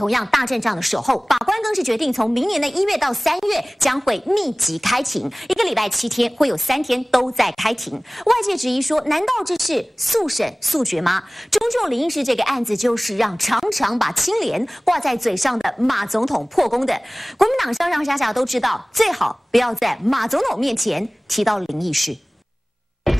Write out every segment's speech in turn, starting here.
同样，大阵仗的守候，法官更是决定从明年的一月到三月将会密集开庭，一个礼拜七天，会有三天都在开庭。外界质疑说，难道这是速审速决吗？终究林义士这个案子就是让常常把清廉挂在嘴上的马总统破功的。国民党上上下下都知道，最好不要在马总统面前提到林义事。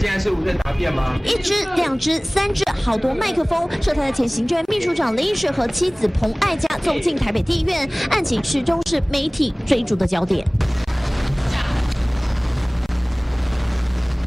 现在是无人答辩吗？一只、两只、三只，好多麦克风。涉台的前行政秘书长林义士和妻子彭爱佳走进台北地院，案情始终是媒体追逐的焦点。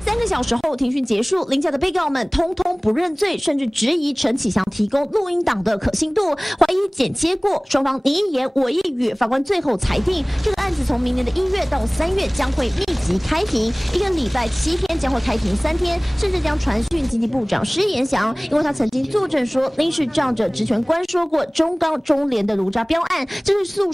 三个小时后，庭讯结束，林家的被告们通通不认罪，甚至质疑陈启祥提供录音档的可信度，怀疑剪接过。双方你一言我一语，法官最后裁定，这个案子从明年的一月到三月将会密集开庭，一个礼拜七天将会开庭三天，甚至将传讯经济部长施延祥，因为他曾经作证说林是仗着职权官说过中高中联的卢渣标案，这是速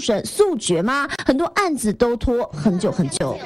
审速决吗？很多案子都拖很久很久。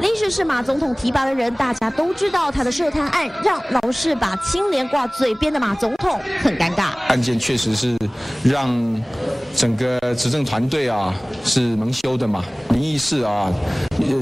林氏是马总统提拔的人，大家都知道他的涉贪案让老是把清廉挂嘴边的马总统很尴尬。案件确实是让整个执政团队啊是蒙羞的嘛，林义士啊，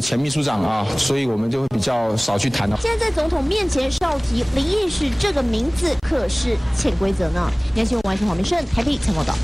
前秘书长啊，所以我们就会比较少去谈了。现在在总统面前少提林义士这个名字，可是潜规则呢？联新闻完全黄明胜台北采访报道。